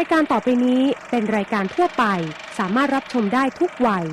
ายการต่อไปนี้เป็นรายการทั่วไป สามารถรับชมได้ทุกวัย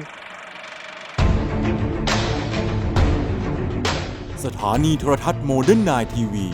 สถานีโทรทัศน์โมเดิร์นไนทีวี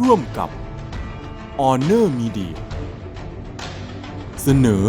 ร่วมกับ Honor Media เสนอ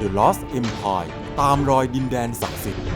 The Lost Empire ตามรอยดินแดนศักดิ์สิทธิ์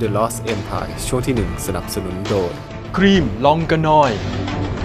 The Lost Empire ช่วงที่ 1 สนับสนุนโดย ครีมลองกานอย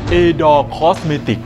เอดอร์คอสเมติก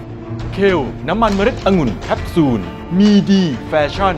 เคล น้ำมันเมล็ดองุ่นแคปซูล มีดี แฟชั่น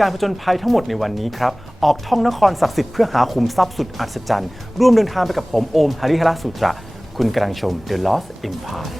การผจญภัยทั้งหมดในวันนี้ครับ ออกท่องนครศักดิ์สิทธิ์เพื่อหาขุมทรัพย์สุดอัศจรรย์ ร่วมเดินทางไปกับผมโอมหริหรสุตระ คุณกำลังชม The Lost Empire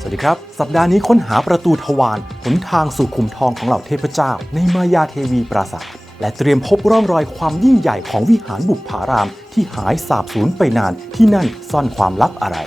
สวัสดีครับ สัปดาห์นี้ค้นหาประตูทวารหนทางสู่ขุมทองของเหล่าเทพเจ้า ในมายาเทวีปราสาทและเตรียมพบร่องรอยความยิ่งใหญ่ของวิหารบุปผาราม ที่หายสาบสูญไปนานที่นั่นซ่อนความลับอะไร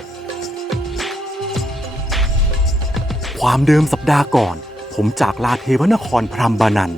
ความเดิมสัปดาห์ก่อน ผมจากลาเทวนครพรัมบานัน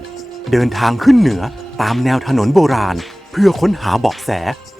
เดินทางขึ้นเหนือตามแนวถนนโบราณ เพื่อค้นหาเบาะแส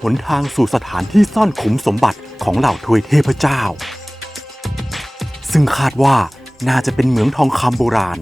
หนทางสู่สถานที่ซ่อนขุมสมบัติของเหล่าทวยเทพเจ้า ซึ่งคาดว่าน่าจะเป็นเหมืองทองคำโบราณ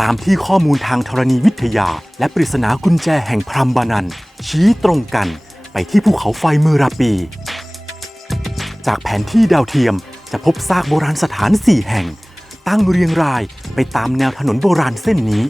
ตามที่ข้อมูลทางธรณีวิทยา และปริศนากุญแจแห่งพรัมบานัน ชี้ตรงกันไปที่ภูเขาไฟเมอราปี จากแผนที่ดาวเทียม จะพบซากโบราณสถาน 4 แห่ง ตั้งเรียงรายไปตามแนวถนนโบราณเส้นนี้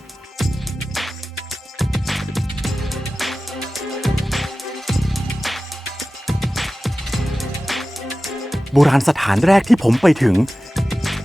โบราณสถานแรกที่ผมไปถึง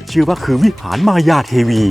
เชื่อว่าคือวิหารมายาเทวี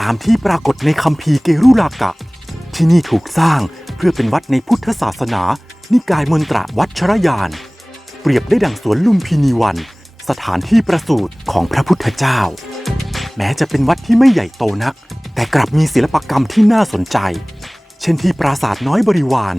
ตามที่ปรากฏในคัมภีร์เกรุลากะ ที่นี่ถูกสร้างเพื่อเป็นวัดในพุทธศาสนา นิกายมนตระวัดชรยาน เปรียบได้ดังสวนลุมพินีวัน สถานที่ประสูติของพระพุทธเจ้า แม้จะเป็นวัดที่ไม่ใหญ่โตนัก แต่กลับมีศิลปกรรมที่น่าสนใจ เช่นที่ปราสาทน้อยบริวาร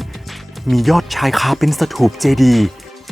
มียอดชายคาเป็นสถูปเจดี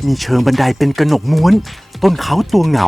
มีเชิงบันไดเป็นกระหนกม้วน ต้นเขาตัวเหงา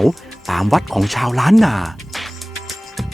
ตามวัดของชาวล้านนา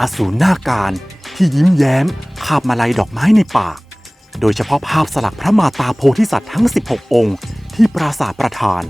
อสูรหน้าการที่ยิ้มแย้มคาบมาลัยดอกไม้ในปาก โดยเฉพาะภาพสลักพระมาตาโพธิสัตว์ทั้ง 16 องค์ ที่ปราสาทประธาน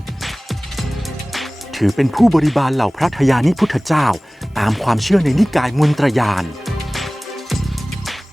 ถือเป็นผู้บริบาลเหล่าพระทยานิพุทธเจ้า ตามความเชื่อในนิกายมนตรยาน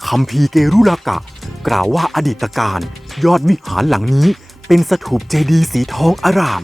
คัมภีเกรุลกะ กล่าวว่าอดีตการยอดวิหารหลังนี้เป็นสถูปเจดีย์สีทองอาราม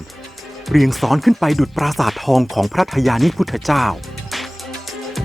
เรียงซ้อนขึ้นไปดุจปราสาททองของพระทยานิพุทธเจ้า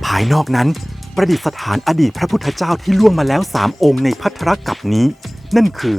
ภายนอกนั้นประดิษฐานอดีตพระพุทธเจ้าที่ล่วงมาแล้วสามองค์ในพัทธรกับนี้ นั่นคือ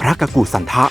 พระกกุสันทะ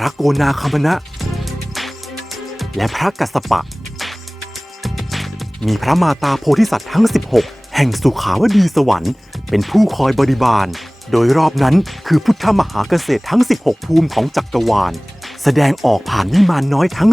ระโกนาคามนะและพระกัสสปะ มีพระมาตาโพธิสัตว์ทั้ง 16 แห่งสุขาวดีสวรรค์ เป็นผู้คอยบริบาล โดยรอบนั้นคือพุทธมหาเกษตรทั้ง 16 ภูมิของจักรวาล แสดงออกผ่านวิมานน้อยทั้ง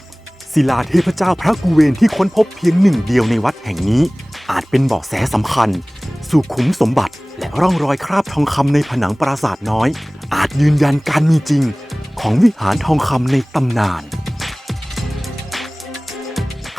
16 ศิลาเทพเจ้าพระกุเวนที่ค้นพบเพียงหนึ่งเดียวในวัดแห่งนี้ อาจเป็นเบาะแสสำคัญ สู่ขุมสมบัติและร่องรอยคราบทองคำในผนังปราสาทน้อย อาจยืนยันการมีจริง ของวิหารทองคำในตำนาน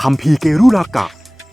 คัมภีเกรุลากะ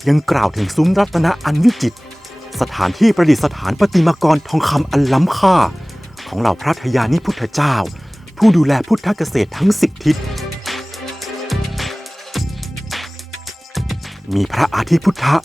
ยังกล่าวถึงซุ้มรัตนะอันวิจิตรสถานที่ประดิษฐานประติมากรทองคำอันล้ำค่า ของเหล่าพระทยานิพุทธเจ้า ผู้ดูแลพุทธเกษตรทั้งสิบทิศ มีพระอาทิพุทธะ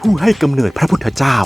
ผู้ให้กำเนิดพระพุทธเจ้า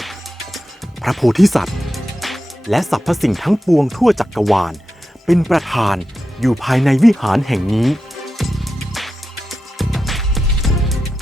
พระโพธิสัตว์ และสรรพสิ่งทั้งปวงทั่วจักรวาล เป็นประธาน อยู่ภายในวิหารแห่งนี้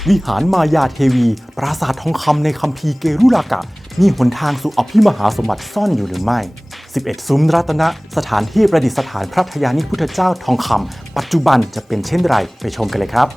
วิหารมายาเทวี ปราสาททองคำในคัมภีร์เกรุลากะ มีหนทางสู่อภิมหาสมบัติซ่อนอยู่หรือไม่ 11 ซุ้มรัตนะ สถานที่ประดิษฐานพระทยานิพุทธเจ้าทองคำปัจจุบันจะเป็นเช่นไรไปชมกันเลยครับ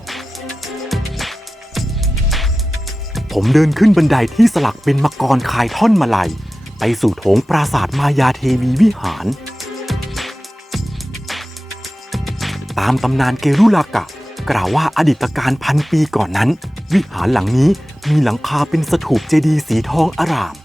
ผมเดินขึ้นบันไดที่สลักเป็นมังกรคายท่อนมาลัย ไปสู่โถงปราสาทมายาเทวีวิหารามตำนานเกรุลากะ กล่าวว่าอดีตการพันปีก่อนนั้น วิหารหลังนี้มีหลังคาเป็นสถูปเจดีย์สีทองอาราม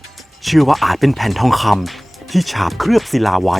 เชื่อว่าอาจเป็นแผ่นทองคำที่ฉาบเคลือบศิลาไว้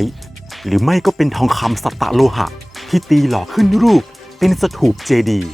หรือไม่ก็เป็นทองคำสัตตโลหะ ที่ตีหล่อขึ้นรูปเป็นสถูปเจดีย์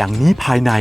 ดังนี้ภายใน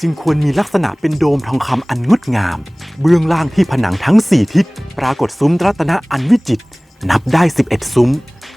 จึงควรมีลักษณะเป็นโดมทองคำอันงดงาม เบื้องล่างที่ผนังทั้ง 4 ทิศ ปรากฏซุ้มรัตนะอันวิจิตรนับได้ 11 ซุ้ม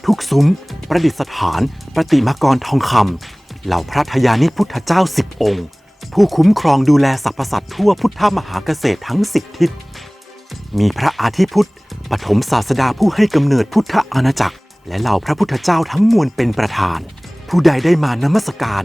ทุกซุ้ม ประดิษฐาน ประติมากรทองคำเหล่าพระทยานิพุทธเจ้า10องค์ ผู้คุ้มครองดูแลสรรพสัตว์ทั่วพุทธมหาเกษตรทั้ง10ทิศ มีพระอาทิพุทธปฐมศาสดาผู้ให้กำเนิดพุทธอาณาจักร และเหล่าพระพุทธเจ้าทั้งมวลเป็นประธาน ผู้ใดได้มานมัสการ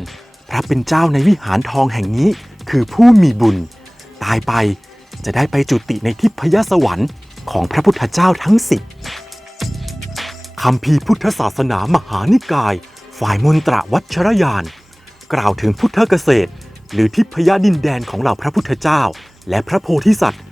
พระเป็นเจ้าในวิหารทองแห่งนี้ คือผู้มีบุญ ตายไปจะได้ไปจุติในทิพยสวรรค์ของพระพุทธเจ้าทั้งสิบ คำพีพุทธศาสนามหานิกาย ฝ่ายมนตระวัชรยาน กล่าวถึงพุทธเกษตร หรือทิพยดินแดนของเหล่าพระพุทธเจ้า และพระโพธิสัตว์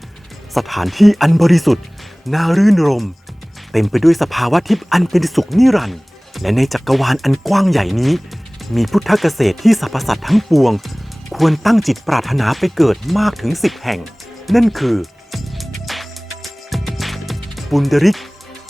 สถานที่อันบริสุทธิ์น่ารื่นรม เต็มไปด้วยสภาวะทิพย์อันเป็นสุขนิรันดร์และในจักรวาลอันกว้างใหญ่นี้ มีพุทธเกษตรที่สรรพสัตว์ทั้งปวง ควรตั้งจิตปรารถนาไปเกิดมากถึง10แห่ง นั่นคือ ปุณดริก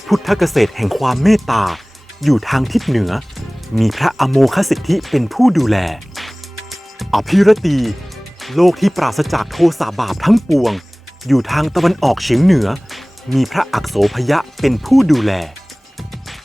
พุทธเกษตรแห่งความเมตตา อยู่ทางทิศเหนือ มีพระอโมคสิทธิเป็นผู้ดูแล อภิรตี โลกที่ปราศจากโทสะบาปทั้งปวง อยู่ทางตะวันออกเฉียงเหนือ มีพระอักโสพยะเป็นผู้ดูแล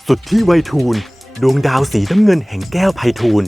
สุดที่ไวยทูล ดวงดาวสีน้ำเงินแห่งแก้วไพฑูรย์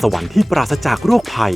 สวรรค์ที่ปราศจากโรคภัย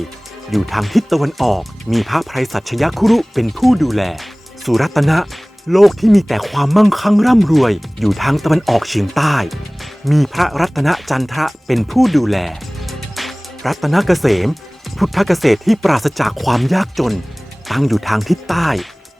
อยู่ทางทิศตะวันออก มีพระไพรสัชยคุรุเป็นผู้ดูแล สุรัตนะ โลกที่มีแต่ความมั่งคั่งร่ำรวยอยู่ทางตะวันออกเฉียงใต้ มีพระรัตนจันทระเป็นผู้ดูแล รัตนเกษม พุทธเกษตรที่ปราศจากความยากจน ตั้งอยู่ทางทิศใต้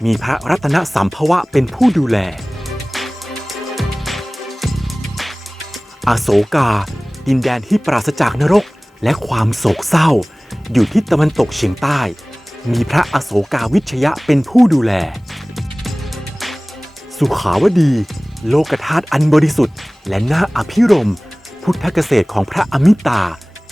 มีพระรัตนสัมภวะเป็นผู้ดูแล อโศกา ดินแดนที่ปราศจากนรกและความโศกเศร้า อยู่ทิศตะวันตกเฉียงใต้ มีพระอโศกาวิชยะเป็นผู้ดูแล สุขาวดี โลกธาตุอันบริสุทธิ์ และน่าอภิรม พุทธเกษตรของพระอมิตา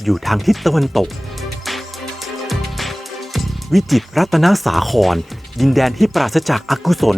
อยู่ทางทิศตะวันตก วิจิตรรัตนสาคร ดินแดนที่ปราศจากอากุศล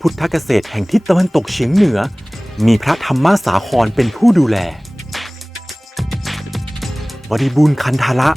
พุทธเกษตรแห่งทิศตะวันตกเฉียงเหนือ มีพระธรรมสาครเป็นผู้ดูแล บริบูรณ์คันธละ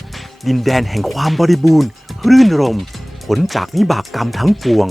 ดินแดนแห่งความบริบูรณ์รื่นรม ผลจากวิบากกรรมทั้งปวง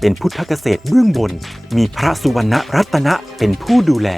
เป็นพุทธเกษตรเบื้องบน มีพระสุวรรณรัตนะเป็นผู้ดูแล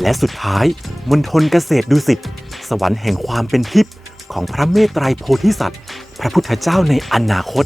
และสุดท้ายมณฑลเกษตรดุสิตสวรรค์แห่งความเป็นทิพย์ของพระเมตไตรโพธิสัตว์ พระพุทธเจ้าในอนาคต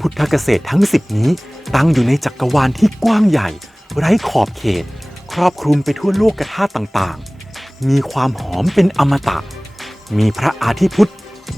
พุทธเกษตรทั้งสิบนี้ตั้งอยู่ในจักรวาลที่กว้างใหญ่ ไร้ขอบเขต ครอบคลุมไปทั่วโลกธาตุต่างๆ มีความหอมเป็นอมตะ มีพระอาทิพุทธ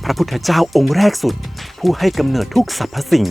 พระพุทธเจ้าองค์แรกสุด ผู้ให้กำเนิดทุกสรรพสิ่ง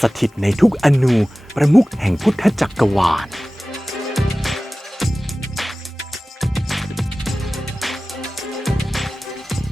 สถิตในทุกอนูประมุขแห่งพุทธจักรวาล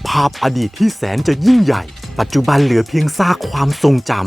ภาพอดีตที่แสนจะยิ่งใหญ่ ปัจจุบันเหลือเพียงซากความทรงจำ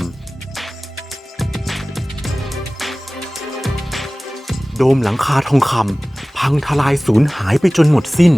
โดมหลังคาทองคำพังทลายสูญหายไปจนหมดสิ้น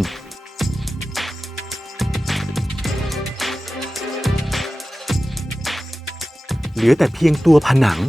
เหลือแต่เพียงตัวผนัง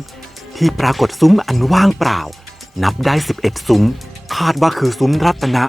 ที่ปรากฏซุ้มอันว่างเปล่า นับได้ 11 ซุ้ม คาดว่าคือซุ้มรัตนะ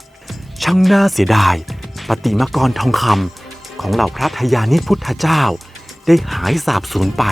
ช่างน่าเสียดาย ปฏิมากรทองคำของเหล่าพระทยานิพุทธเจ้า ได้หายสาบสูญไป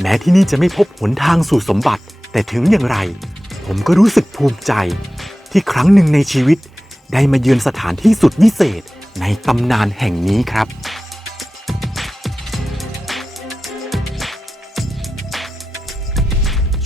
แม้ที่นี่จะไม่พบหนทางสู่สมบัติ แต่ถึงอย่างไร ผมก็รู้สึกภูมิใจ ที่ครั้งหนึ่งในชีวิต ได้มาเยือนสถานที่สุดวิเศษในตำนานแห่งนี้ครับ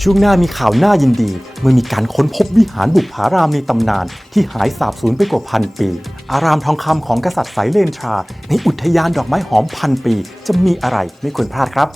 ช่วงหน้ามีข่าวน่ายินดี เมื่อมีการค้นพบวิหารบุพารามในตำนาน ที่หายสาบสูญไปกว่าพันปี อารามทองคำของกษัตริย์สายเลนทรา ในอุทยานดอกไม้หอมพันปี จะมีอะไรไม่ควรพลาดครับ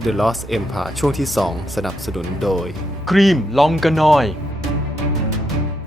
เดอะลอสเอ็มพาช่วงที่ 2 สนับสนุนโดย ครีมลองกันหน่อย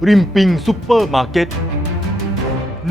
ริมปิงซูเปอร์มาร์เก็ต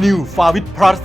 นิวฟาวิตพลัส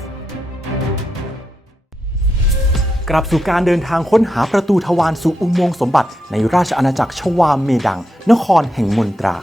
กลับสู่การเดินทางค้นหาประตูทวารสู่อุโมงค์สมบัติในราชอาณาจักรชวามเมดัง นครแห่งมนตรา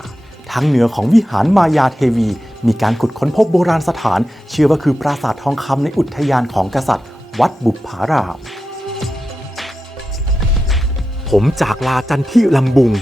ทางเหนือของวิหารมายาเทวี มีการขุดค้นพบโบราณสถาน เชื่อว่าคือปราสาททองคำในอุทยานของกษัตริย์ วัดบุปผาราม ผมจากลาจันที่ลำบุง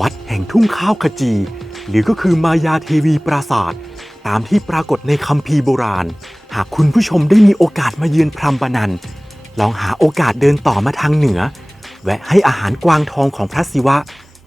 วัดแห่งทุ่งข้าวขจี หรือก็คือมายาเทวีปราสาทตตามที่ปรากฏในคัมภีร์โบราณ หากคุณผู้ชมได้มีโอกาสมาเยือนพรำปนัน ลองหาโอกาสเดินต่อมาทางเหนือ แวะให้อาหารกวางทองของพระศิวะ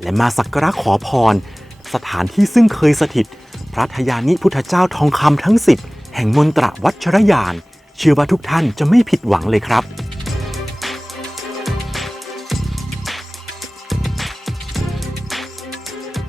และมาสักการะขอพร สถานที่ซึ่งเคยสถิต พระทยานิพุทธเจ้าทองคำทั้งสิบแห่งมนตรวัชรยาน เชื่อว่าทุกท่านจะไม่ผิดหวังเลยครับ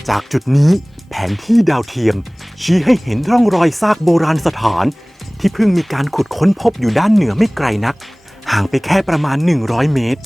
จากจุดนี้ ผนที่ดาวเทียม ชี้ให้เห็นร่องรอยซากโบราณสถาน ที่เพิ่งมีการขุดค้นพบอยู่ด้านเหนือไม่ไกลนัก ห่างไปแค่ประมาณ 100 เมตร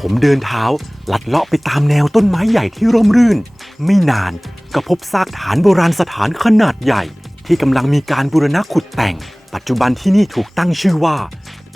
ผมเดินเท้าลัดเลาะไปตามแนวต้นไม้ใหญ่ที่ร่มรื่น ไม่นานก็พบซากฐานโบราณสถานขนาดใหญ่ ที่กำลังมีการบูรณะขุดแต่ง ปัจจุบันที่นี่ถูกตั้งชื่อว่า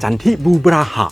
จันทิบูบราหะ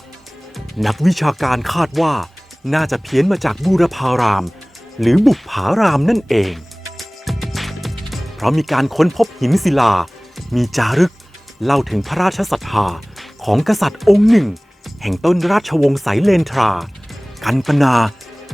นักวิชาการคาดว่าน่าจะเพี้ยนมาจากบูรพาราม หรือบุปผารามนั่นเอง เพราะมีการค้นพบหินศิลา มีจารึกเล่าถึงพระราชศรัทธาของกษัตริย์องค์หนึ่ง แห่งต้นราชวงศ์ไสเลนทรา กันปนา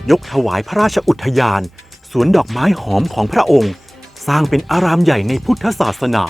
ยกถวายพระราชอุทยาน สวนดอกไม้หอมของพระองค์ สร้างเป็นอารามใหญ่ในพุทธศาสนา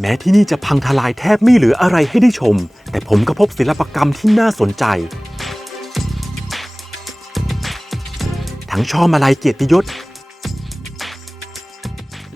แม้ที่นี่จะพังทลายแทบไม่เหลืออะไรให้ได้ชม แต่ผมก็พบศิลปกรรมที่น่าสนใจ ทั้งช่อมาลัยเกียรติยศ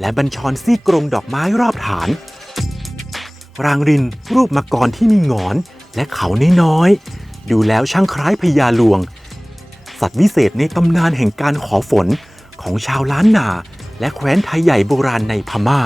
และบัญชรซี่กรงดอกไม้รอบฐาน รางรินรูปมังกรที่มีงอนและเขาน้อยๆ ดูแล้วช่างคล้ายพญาลวง สัตว์วิเศษในตำนานแห่งการขอฝนของชาวล้านนา และแคว้นไทยใหญ่โบราณในพม่า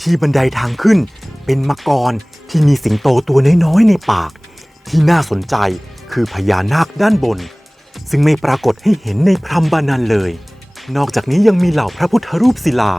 ที่บันไดทางขึ้นเป็นมังกรที่มีสิงโตตัวน้อยๆ ในปาก ที่น่าสนใจคือพญานาคด้านบน ซึ่งไม่ปรากฏให้เห็นในพรำบานันเลย นอกจากนี้ยังมีเหล่าพระพุทธรูปศิลา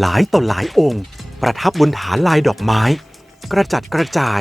หลายต่อหลายองค์ ประทับบนฐานลายดอกไม้ กระจัดกระจาย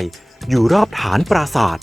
อยู่รอบฐานปราสาท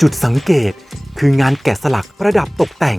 จุดสังเกตคืองานแกะสลักประดับตกแต่ง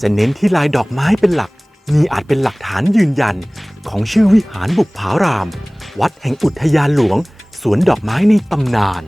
จะเน้นที่ลายดอกไม้เป็นหลัก นี่อาจเป็นหลักฐานยืนยันของชื่อวิหารบุปผาราม วัดแห่งอุทยานหลวง สวนดอกไม้ในตำนาน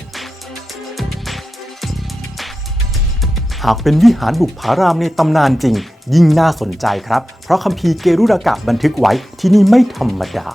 หากเป็นวิหารบุปผารามในตำนานจริง ยิ่งน่าสนใจครับ เพราะคัมภีร์เกรุรากะบันทึกไว้ที่นี่ไม่ธรรมดา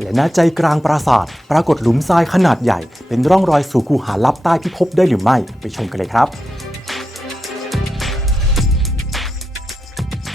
และณใจกลางปราสาท ปรากฏหลุมทรายขนาดใหญ่ เป็นร่องรอยสู่คูหาลับใต้พิภพได้หรือไม่ ไปชมกันเลยครับ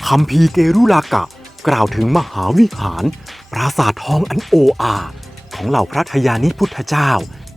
คัมภีร์เกรุรากะ กล่าวถึงมหาวิหาร ปราสาททองอันโออาของเหล่าพระทยานิพุทธเจ้า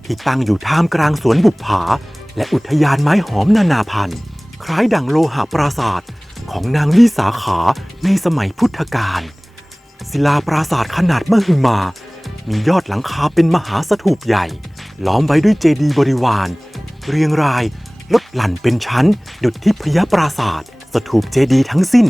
ที่ตั้งอยู่ท่ามกลางสวนบุปผา และอุทยานไม้หอมนานาพันธุ์ คล้ายดังโลหะปราสาทของนางวิสาขาในสมัยพุทธกาลศิลาปราสาทขนาดมหึมา มียอดหลังคาเป็นมหาสถูปใหญ่ ล้อมไว้ด้วยเจดีย์บริวาร เรียงรายลดหลั่นเป็นชั้น ดุจทิพยปราสาทสถูปเจดีย์ทั้งสิ้น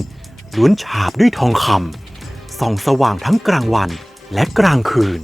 ล้วนฉาบด้วยทองคำส่องสว่างทั้งกลางวันและกลางคืน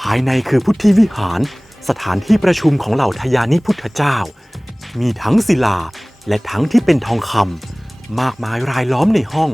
ภายในคือพุทธิวิหาร สถานที่ประชุมของเหล่าทยานิพุทธเจ้า มีทั้งศิลาและทั้งที่เป็นทองคำมากมายรายล้อมในห้อง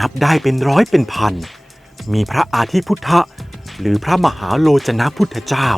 นับได้เป็นร้อยเป็นพัน มีพระอาทิพุทธะ หรือพระมหาโลจนะพุทธเจ้า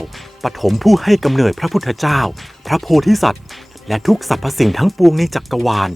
ปฐมผู้ให้กำเนิดพระพุทธเจ้า พระโพธิสัตว์ และทุกสรรพสิ่งทั้งปวงในจักรวาล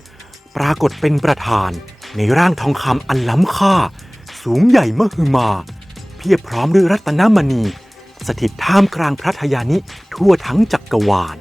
ปรากฏเป็นประธานในร่างทองคำอันล้ำค่า สูงใหญ่มหึมา เพียบพร้อมด้วยรัตนมณี สถิตท่ามกลางพระทยานิทั่วทั้งจักรวาล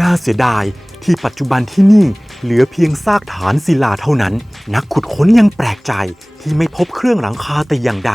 น่าเสียดายที่ปัจจุบันที่นี่เหลือเพียงซากฐานศิลาเท่านั้น นักขุดค้นยังแปลกใจที่ไม่พบเครื่องหลังคาแต่อย่างใด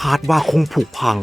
คาดว่าคงผุพัง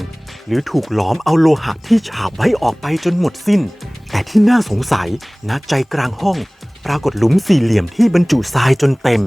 หรือถูกหลอมเอาโลหะที่ฉาบไว้ออกไปจนหมดสิ้น แต่ที่น่าสงสัยณใจกลางห้อง ปรากฏหลุมสี่เหลี่ยมที่บรรจุทรายจนเต็ม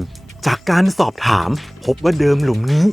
จากการสอบถามพบว่าเดิมหลุมนี้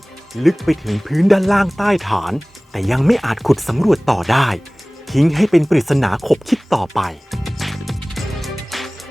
ลึกไปถึงพื้นด้านล่างใต้ฐาน แต่ยังไม่อาจขุดสำรวจต่อได้ ทิ้งให้เป็นปริศนาขบคิดต่อไป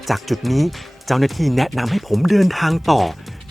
จากจุดนี้เจ้าหน้าที่แนะนำให้ผมเดินทางต่อ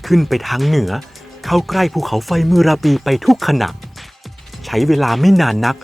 ขึ้นไปทางเหนือ เข้าใกล้ภูเขาไฟมือราปีไปทุกขณะใช้เวลาไม่นานนัก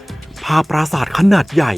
พาปราสาทขนาดใหญ่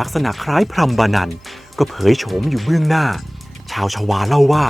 ลักษณะคล้ายพรำบานัน ก็เผยโฉมอยู่เบื้องหน้า ชาวชวาเล่าว่า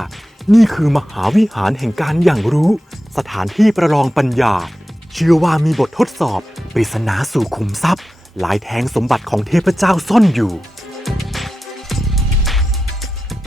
นี่คือมหาวิหารแห่งการอย่างรู้ สถานที่ประลองปัญญา เชื่อว่ามีบททดสอบ ปริศนาสู่ขุมทรัพย์ หลายแทงสมบัติของเทพเจ้าซ่อนอยู่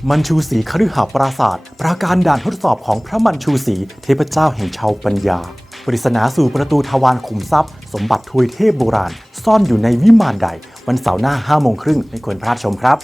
มันชูศรีคฤหปราศาสตร์ปราการด่านทดสอบของพระมันชูศรีเทพเจ้าแห่งชาวปัญญา ปริศนาสู่ประตูทวารขุมทรัพย์ สมบัติทวยเทพโบราณ ซ่อนอยู่ในวิมานใด วันเสาร์หน้า5โมงครึ่งไม่ควรพลาดชมครับ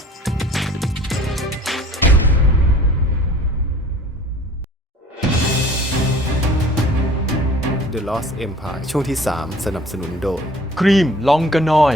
Lost Empire ช่วงที่ 3 สนับสนุนโดย ครีมลองกานอย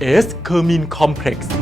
เอสเคอร์มินคอมเพล็กซ์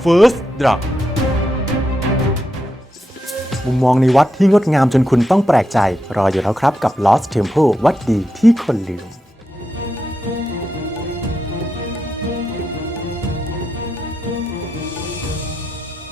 เฟิร์สดรักมุมมองในวัดที่งดงามจนคุณต้องแปลกใจ รออยู่แล้วครับกับ Lost Temple วัดดีที่คนลืม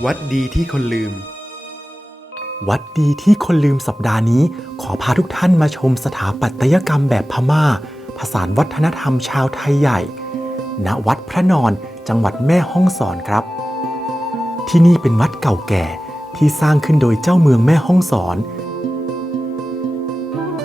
วัดดีที่คนลืม วัดดีที่คนลืมสัปดาห์นี้ ขอพาทุกท่านมาชมสถาปัตยกรรมแบบพม่า ผสานวัฒนธรรมชาวไทยใหญ่ ณ วัดพระนอน จังหวัดแม่ฮ่องสอนครับ ที่นี่เป็นวัดเก่าแก่ที่สร้างขึ้นโดยเจ้าเมืองแม่ฮ่องสอน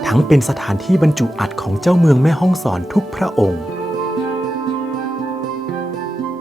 ทั้งเป็นสถานที่บรรจุอัฐของเจ้าเมืองแม่ฮ่องสอนทุกพระองค์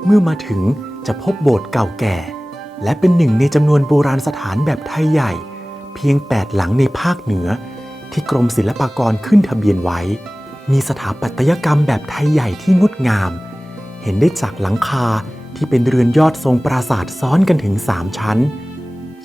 เมื่อมาถึงจะพบโบสถ์เก่าแก่ และเป็นหนึ่งในจำนวนโบราณสถานแบบไทยใหญ่ เพียง 8 หลังในภาคเหนือ ที่กรมศิลปากรขึ้นทะเบียนไว้ มีสถาปัตยกรรมแบบไทยใหญ่ที่งดงาม เห็นได้จากหลังคาที่เป็นเรือนยอดทรงปราสาทซ้อนกันถึง 3 ชั้น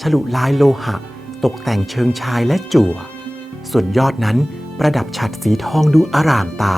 ฉลุลายโลหะ ตกแต่งเชิงชายและจั่ว ส่วนยอดนั้นประดับฉัดสีทองดูอารามตา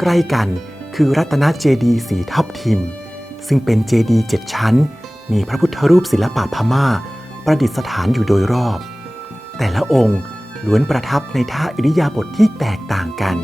ใกล้กันคือรัตนเจดีสีทับทิม ซึ่งเป็นเจดีย์เจ็ดชั้น มีพระพุทธรูปศิลปะพม่า ประดิษฐานอยู่โดยรอบ แต่ละองค์ล้วนประทับในท่าอิริยาบถทที่แตกต่างกัน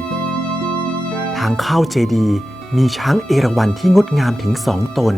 ทางเข้าเจดีย์มีช้างเอราวัณที่งดงามถึงสองตน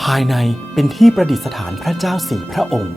ภายในเป็นที่ประดิษฐานพระเจ้าสี่พระองค์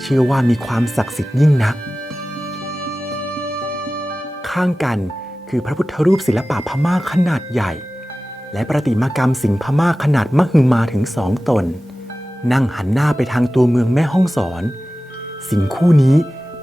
เชื่อว่ามีความศักดิ์สิทธิ์ยิ่งนัก ข้างกันคือพระพุทธรูปศิลปะพม่าขนาดใหญ่ และประติมากรรมสิงห์พม่าขนาดมหึมาถึงสองตน นั่งหันหน้าไปทางตัวเมืองแม่ห้องสอน สิงคู่นี้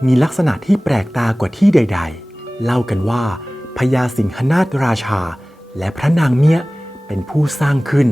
มีลักษณะที่แปลกตากว่าที่ใด ๆ เล่ากันว่าพญาสิงหนาถราชา และพระนางเมียเป็นผู้สร้างขึ้น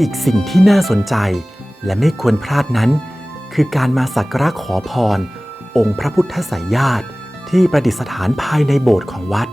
อีกสิ่งที่น่าสนใจและไม่ควรพลาดนั้น คือการมาสักการะขอพร องค์พระพุทธสายญาติที่ประดิษฐานภายในโบสถ์ของวัด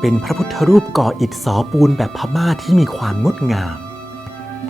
เป็นพระพุทธรูปก่ออิฐสอปูนแบบพม่าที่มีความงดงาม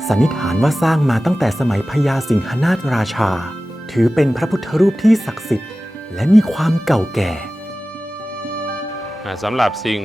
สันนิษฐานว่าสร้างมาตั้งแต่สมัยพญาสิงหนาถราชา ถือเป็นพระพุทธรูปที่ศักดิ์สิทธิ์ และมีความเก่าแก่สำหรับสิ่ง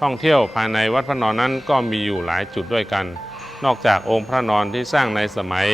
ท่องเที่ยวภายในวัดพระนอนนั้นก็มีอยู่หลายจุดด้วยกัน นอกจากองค์พระนอนที่สร้างในสมัย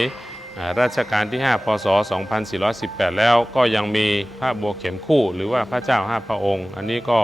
อ่ารัชกาลที่ 5 พศ 2418 แล้วก็ยังมีพระบัวเข็มคู่ หรือว่าพระเจ้าห้าพระองค์ อันนี้ก็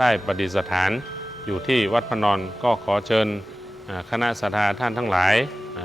ได้ประดิษฐานอยู่ที่วัดพนอนก็ขอเชิญคณะสัตยาท่านทั้งหลาย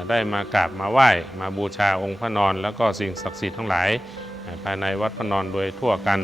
ได้มากราบมาไหว้มาบูชาองค์พระนอน แล้วก็สิ่งศักดิ์สิทธิ์ทั้งหลาย ภายในวัดพระนอนโดยทั่วกัน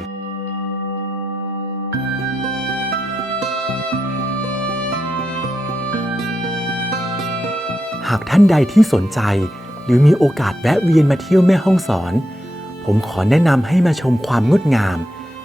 หากท่านใดที่สนใจหรือมีโอกาสแวะเวียนมาเที่ยวแม่ห้องสอน ผมขอแนะนำให้มาชมความงดงาม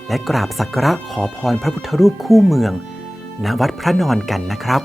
และกราบสักการะขอพรพระพุทธรูปคู่เมือง ณวัดพระนอนกันนะครับ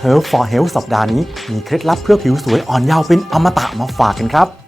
เฮล for Health สัปดาห์นี้มีเคล็ดลับเพื่อผิวสวยอ่อนเยาว์เป็นอมตะมาฝากกันครับ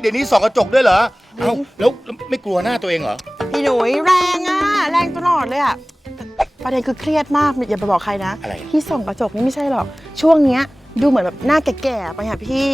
เดี๋ยวนี้ส่องกระจกด้วยเหรอเอ้าแล้วแล้วไม่กลัวหน้าตัวเองเหรอ พี่หนุ่ยแรงอะ แรงตลอดเลยอะแต่ประเด็นคือเครียดมากอย่าไปบอกใครนะ อะไร ที่ส่องกระจกนี่ไม่ใช่หรอก ช่วงเนี้ย ดูเหมือนแบบหน้าแก่ๆไปค่ะพี่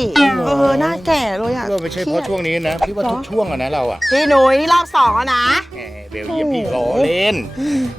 เออหน้าแก่เลยอะก็ไม่ใช่เพราะช่วงนี้นะพี่ว่าทุกช่วงอะนะเราอะพี่หนุยรอบสองแล้วนะแหมเบลเยียมพี่ล้อเล่น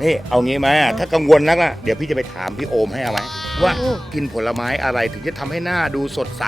นี่เอางี้ไหมอะถ้ากังวลนักนะเดี๋ยวพี่จะไปถามพี่โอมให้เอาไหมว่ากินผลไม้อะไรถึงจะทำให้หน้าดูสดใส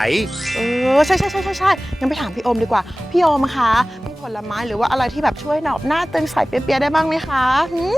เออ ใช่ใช่ใช่ใช่ใช่งั้นไปถามพี่โอมดีกว่า พี่โอมคะมีผลไม้หรือว่าอะไรที่แบบช่วยหนอบหน้าตึงใสเปียๆได้บ้างไหมคะหืม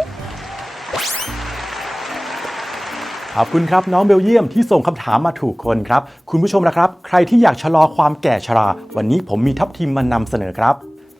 ขอบคุณครับน้องเบลเยียมที่ส่งคำถามมาถูกคนครับ คุณผู้ชมนะครับ ใครที่อยากชะลอความแก่ชรา วันนี้ผมมีทับทิมมานำเสนอครับ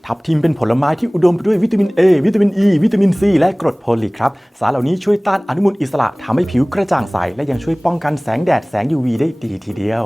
ทับทิมเป็นผลไม้ที่อุดมไปด้วยวิตามิน A วิตามิน E วิตามิน C และกรดโพลิกครับ สารเหล่านี้ช่วยต้านอนุมูลอิสระทำให้ผิวกระจ่างใส และยังช่วยป้องกันแสงแดดแสง UV ได้ดีทีเดียว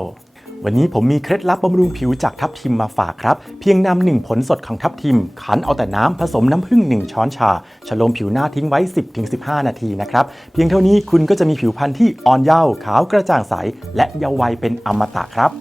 วันนี้ผมมีเคล็ดลับบำรุงผิวจากทับทิมมาฝากครับ เพียงนำหนึ่งผลสดของทับทิม ขันเอาแต่น้ำผสมน้ำผึ้ง1 ช้อนชาฉโลมผิวหน้าทิ้งไว้ 10-15 นาทีนะครับ เพียงเท่านี้คุณก็จะมีผิวพรรณที่อ่อนเยาว์ขาวกระจ่างใส และเยาว์วัยเป็นอมตะครับ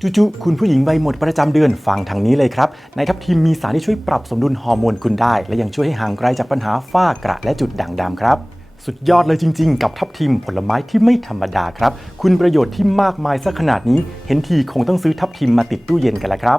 จุๆคุณผู้หญิงวัยหมดประจำเดือนฟังทางนี้เลยครับ ในทับทิมมีสารที่ช่วยปรับสมดุลฮอร์โมนคุณได้ และยังช่วยให้ห่างไกลจากปัญหาฝ้ากระและจุดด่างดำครับ สุดยอดเลยจริง ๆ กับทับทิมผลไม้ที่ไม่ธรรมดาครับ คุณประโยชน์ที่มากมายซะขนาดนี้ เห็นทีคงต้องซื้อทับทิมมาติดตู้เย็นกันแล้วครับ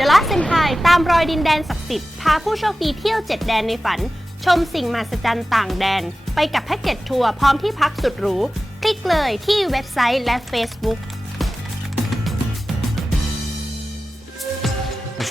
The Last Empire ตามรอยดินแดนศักดิ์สิทธิ์พาผู้โชคดีเที่ยว 7 แดนในฝัน ชมสิ่งมหัศจรรย์ต่างแดน ไปกับแพ็กเกจทัวร์พร้อมที่พักสุดหรู คลิกเลยที่เว็บไซต์และ Facebook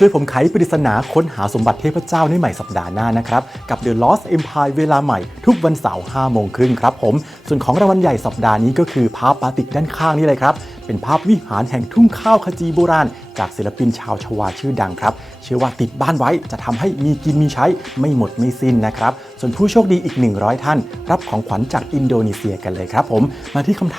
ช่วยผมไขปริศนาค้นหาสมบัติเทพเจ้าในใหม่สัปดาห์หน้านะครับ กับ The Lost Empire เวลาใหม่ทุกวันเสาร์5โมงครึ่งครับผม ส่วนของรางวัลใหญ่สัปดาห์นี้ก็คือภาพปาติกด้านข้างนี่เลยครับ เป็นภาพวิหารแห่งทุ่งข้าวขจีโบราณ จากศิลปินชาวชวาชื่อดังครับ เชื่อว่าติดบ้านไว้จะทำให้มีกินมีใช้ไม่หมดไม่สิ้นนะครับ ส่วนผู้โชคดีอีก 100 ท่าน รับของขวัญจากอินโดนีเซียกันเลยครับผม มาที่คำถ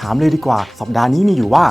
ามเลยดีกว่า สัปดาห์นี้มีอยู่ว่า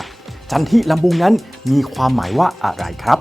จันทิลำบุงนั้นมีความหมายว่าอะไรครับ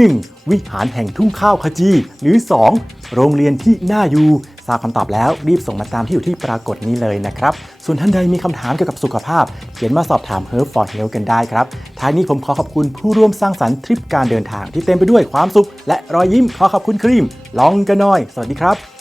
1. วิหารแห่งทุ่งข้าวขจี หรือ 2. โรงเรียนที่น่าอยู่ทราบคำตอบแล้วรีบส่งมาตามที่อยู่ที่ปรากฏนี้เลยนะครับ ส่วนท่านใดมีคำถามเกี่ยวกับสุขภาพ เขียนมาสอบถาม Herb for Health กันได้ครับท้ายนี้ผมขอขอบคุณผู้ร่วมสร้างสรรค์ทริปการเดินทางที่เต็มไปด้วยความสุข และรอยยิ้มขอขอบคุณครีม ลองกันหน่อย สวัสดีครับ